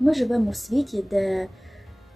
Ми живемо в світі, де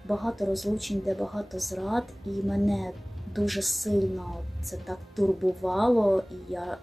багато розлучень, де багато зрад, і мене дуже сильно це так турбувало, і я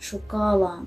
шукала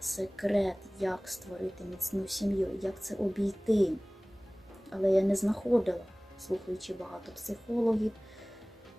секрет, як створити міцну сім'ю, як це обійти. Але я не знаходила, слухаючи багато психологів,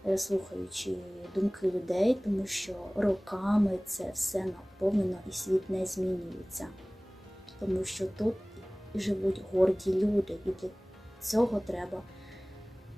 е, слухаючи думки людей, тому що роками це все наповнено і світ не змінюється. Тому що тут живуть горді люди, і для цього треба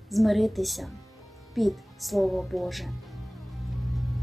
змиритися під Слово Боже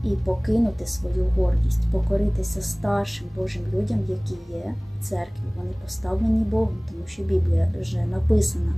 і покинути свою гордість, покоритися старшим Божим людям, які є в церкві. Вони поставлені Богом, тому що Біблія вже написана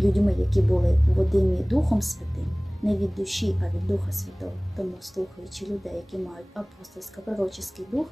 людьми, які були водимі Духом Святим, не від душі, а від Духа Святого. Тому, слухаючи людей, які мають апостольсько-пророческий дух,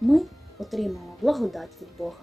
ми отримаємо благодать від Бога.